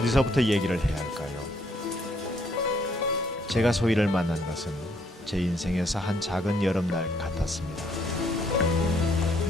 어디서부터 얘기를 해야 할까요? 제가 소희를 만난 것은 제 인생에서 한 작은 여름날 같았습니다.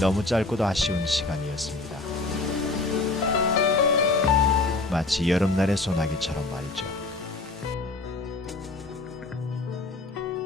너무 짧고도 아쉬운 시간이었습니다. 마치 여름날의 소나기처럼 말이죠.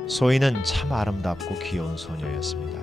소희는 참 아름답고 귀여운 소녀였습니다.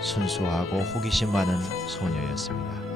순수하고 호기심 많은 소녀였습니다.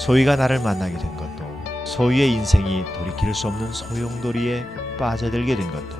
소희가 나를 만나게 된 것도 소희의 인생이 돌이킬 수 없는 소용돌이에 빠져들게 된 것도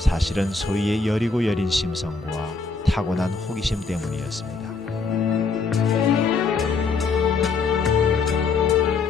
사실은 소희의 여리고 여린 심성과 타고난 호기심 때문이었습니다.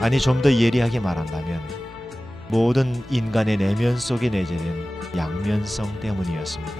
아니 좀 더 예리하게 말한다면 모든 인간의 내면 속에 내재된 양면성 때문이었습니다.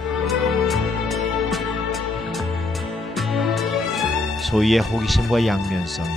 소희의 호기심과 양면성이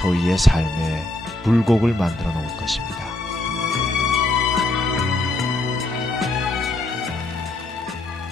소희의 삶에 굴곡을 만들어 놓을 것입니다.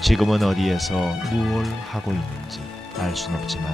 지금은 어디에서 무엇을 하고 있는지 알 순 없지만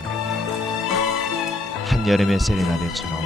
한여름의 세레나데처럼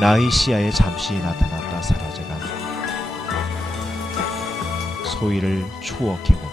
나의 시야에 잠시 나타났다 사라져간 소희를 추억해 봅니다.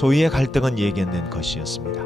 소희의 갈등은 예견된 것이었습니다.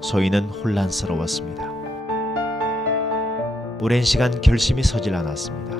소희는 혼란스러웠습니다. 오랜 시간 결심이 서질 않았습니다.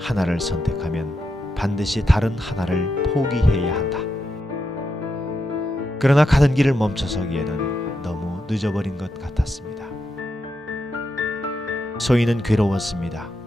하나를 선택하면 반드시 다른 하나를 포기해야 한다. 그러나 가던 길을 멈춰서기에는 너무 늦어버린 것 같았습니다. 소희는 괴로웠습니다.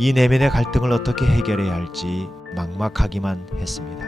이 내면의 갈등을 어떻게 해결해야 할지 막막하기만 했습니다.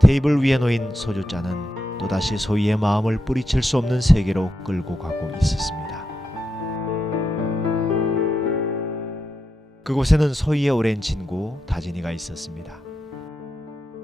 테이블 위에 놓인 소주잔은 또다시 소희의 마음을 뿌리칠 수 없는 세계로 끌고 가고 있었습니다. 그곳에는 소희의 오랜 친구 다진이가 있었습니다.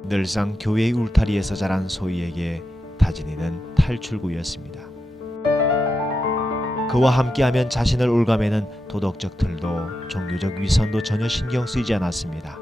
늘상 교회의 울타리에서 자란 소희에게 다진이는 탈출구였습니다. 그와 함께하면 자신을 올가매는 도덕적 틀도 종교적 위선도 전혀 신경 쓰이지 않았습니다.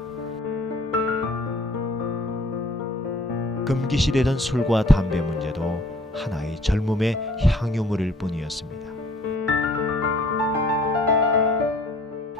금기시되던 술과 담배 문제도 하나의 젊음의 향유물일 뿐이었습니다.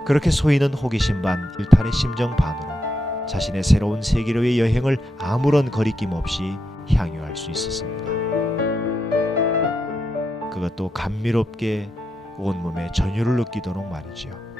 그렇게 소희는 호기심 반 일탈의 심정 반으로 자신의 새로운 세계로의 여행을 아무런 거리낌 없이 향유할 수 있었습니다. 그것도 감미롭게 온몸에 전율을 느끼도록 말이지요.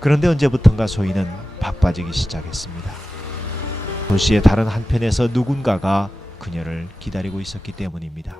그런데 언제부턴가 소희는 바빠지기 시작했습니다. 도시의 다른 한편에서 누군가가 그녀를 기다리고 있었기 때문입니다.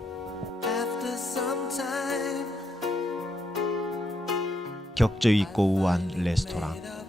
격조 있고 우아한 레스토랑.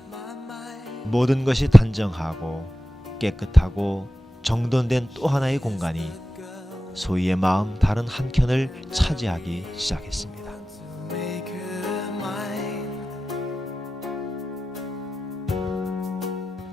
모든 것이 단정하고 깨끗하고 정돈된 또 하나의 공간이 소희의 마음 다른 한 켠을 차지하기 시작했습니다.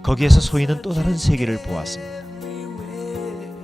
거기에서 소희는 또 다른 세계를 보았습니다.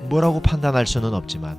뭐라고 판단할 수는 없지만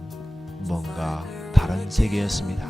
뭔가 다른 세계였습니다.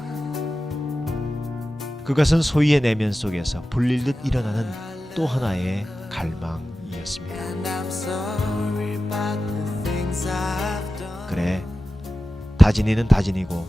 그것은 소희의 내면 속에서 불릴 듯 일어나는 또 하나의 갈망이었습니다. 그래, 다진이는 다진이고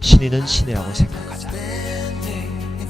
신이는 신이라고 생각하자.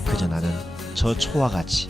그저 나는 저 초와 같이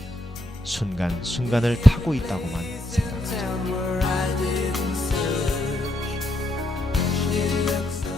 순간 순간을 타고 있다고만 생각하자.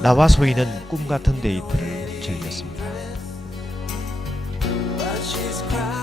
나와 소희는 꿈 같은 데이트를 즐겼습니다.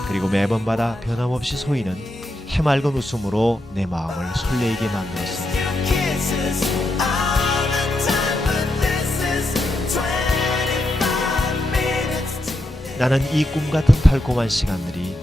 그리고 매번마다 변함없이 소희는 해맑은 웃음으로 내 마음을 설레게 만들었습니다. 나는 이 꿈 같은 달콤한 시간들이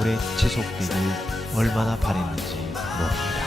오래오래 지속되길 얼마나 바랬는지 모릅니다.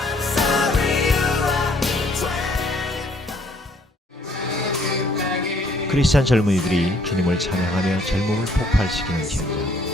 크리스찬 젊은이들이 주님을 찬양하며 젊음을 폭발시키는 현장.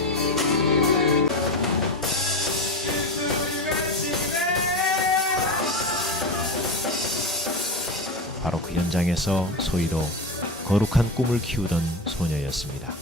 바로 그 현장에서 소희도 거룩한 꿈을 키우던 소녀였습니다.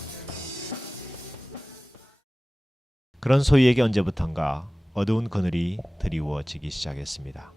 그런 소희에게 언제부턴가 어두운 그늘이 드리워지기 시작했습니다.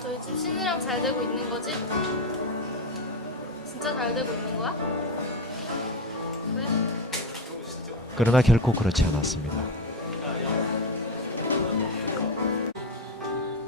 저 요즘 신이랑 잘 되고 있는 거지? 진짜 잘 되고 있는 거야? 왜? 그러나 결코 그렇지 않았습니다.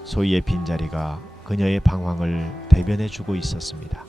소희의 빈자리가 그녀의 방황을 대변해 주고 있었습니다.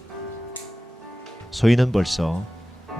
소희는 벌써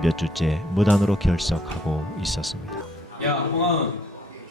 몇 주째 무단으로 결석하고 있었습니다. 야, 홍아.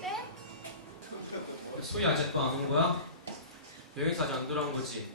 네? 소희 아직도 안 온 거야? 여행사 아직 안 돌아온 거지?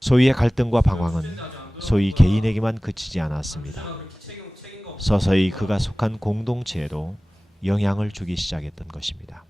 소희의 갈등과 방황은 소희 개인에게만 그치지 않았습니다. 서서히 그가 속한 공동체에도 영향을 주기 시작했던 것입니다.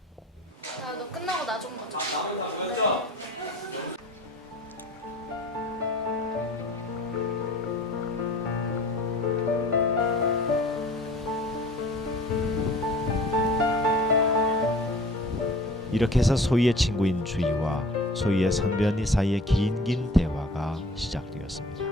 이렇게 해서 소희의 친구인 주희와 소희의 선배 언니 사이의 긴긴 대화가 시작되었습니다.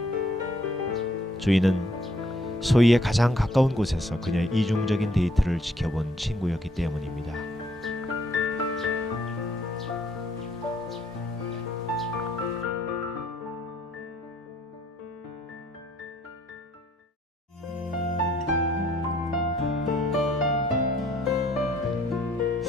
주희는 소희의 가장 가까운 곳에서 그녀의 이중적인 데이트를 지켜본 친구였기 때문입니다.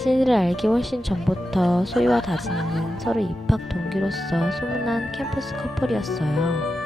신이를 알기 훨씬 전부터 소희와 다진이는 서로 입학 동기로서 소문난 캠퍼스 커플이었어요.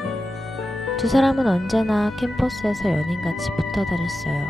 두 사람은 언제나 캠퍼스에서 연인같이 붙어 다녔어요.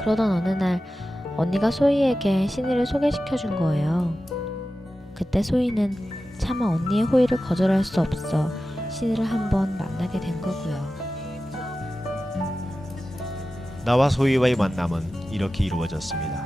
그러던 어느 날 언니가 소희에게 신이를 소개시켜 준 거예요. 그때 소희는 차마 언니의 호의를 거절할 수 없어 신이를 한번 만나게 된 거고요. 나와 소희와의 만남은 이렇게 이루어졌습니다.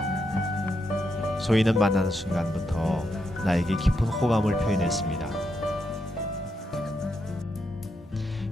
소희는 만나는 순간부터 나에게 깊은 호감을 표현했습니다.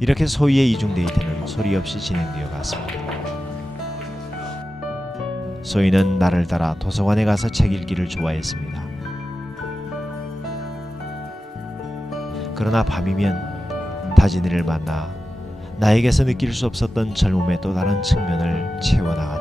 이렇게 소희의 이중 데이트는 소리 없이 진행되어 갔습니다. 소희는 나를 따라 도서관에 가서 책 읽기를 좋아했습니다. 그러나 밤이면 다진이를 만나 나에게서 느낄 수 없었던 젊음의 또 다른 측면을 같습니다.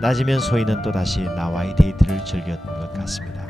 낮이면 소희는 또다시 나와의 데이트를 즐겼던 것 같습니다.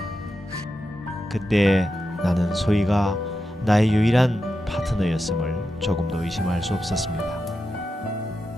그때 나는 소희가 나의 유일한 파트너였음을 조금도 의심할 수 없었습니다.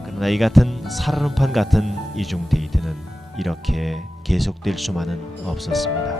그러나 이 같은 살얼음판 같은 이중 데이트는 이렇게 계속될 수만은 없었습니다.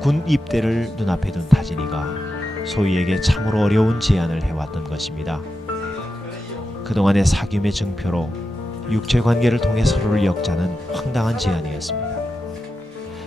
군 입대를 눈앞에 둔 다진이가 소희에게 참으로 어려운 제안을 해왔던 것입니다. 그동안의 사귐의 증표로 육체 관계를 통해 서로를 엮자는 황당한 제안이었습니다.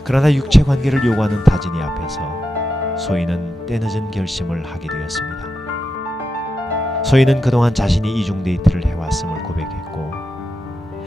그러나 육체 관계를 요구하는 다진이 앞에서 소희는 때늦은 결심을 하게 되었습니다. 소희는 그동안 자신이 이중 데이트를 해왔음을 고백했고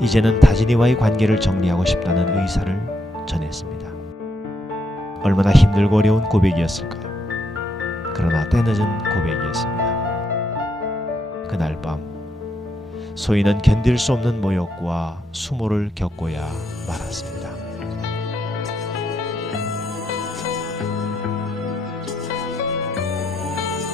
이제는 다진이와의 관계를 정리하고 싶다는 의사를 전했습니다. 얼마나 힘들고 어려운 고백이었을까요? 그러나 때늦은 고백이었습니다. 그날 밤 소희는 견딜 수 없는 모욕과 수모를 겪고야 말았습니다.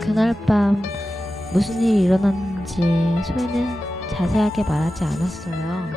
그날 밤 무슨 일이 일어났는지 소희는 자세하게 말하지 않았어요.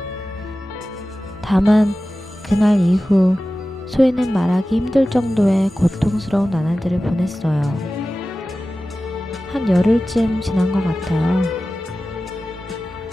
다만 그날 이후 소희는 말하기 힘들 정도의 고통스러운 나날들을 보냈어요. 한 열흘쯤 지난 것 같아요.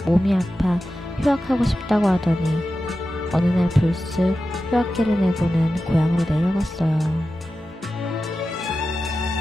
몸이 아파 휴학하고 싶다고 하더니 어느 날 불쑥 휴학기를 내고는 고향으로 내려갔어요.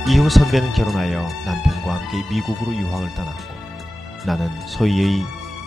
이후 선배는 결혼하여 남편과 함께 미국으로 유학을 떠났고 나는 소희의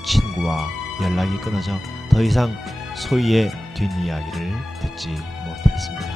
친구와 연락이 끊어져 더 이상 소희의 뒷이야기를 듣지 못했습니다.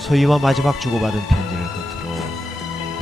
소희와 마지막 주고받은 편지를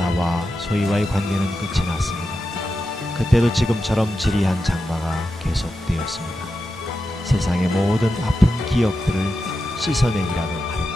나와 소희와의 관계는 끝이 났습니다. 그때도 지금처럼 지리한 장마가 계속되었습니다. 세상의 모든 아픈 기억들을 씻어내기라도 하려고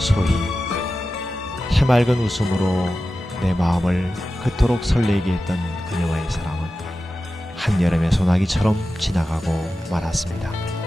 소희 해맑은 웃음으로 내 마음을 그토록 설레게 했던 그녀와의 사랑은 한여름의 소나기처럼 지나가고 말았습니다.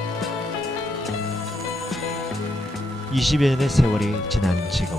20여 년의 세월이 지난 지금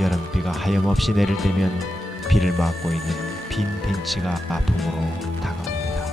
여름비가 하염없이 내릴 때면 비를 맞고 있는 빈 벤치가 아픔으로 다가옵니다.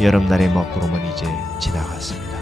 여름날의 먹구름은 이제 지나갔습니다.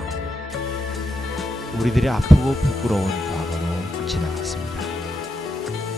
우리들의 아프고 부끄러운 과거도 지나갔습니다.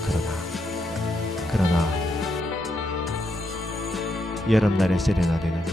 그러나 그러나 여름날의 세레나데는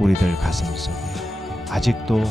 우리들 가슴 속에 아직도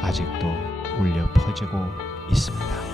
아직도 울려 퍼지고 있습니다.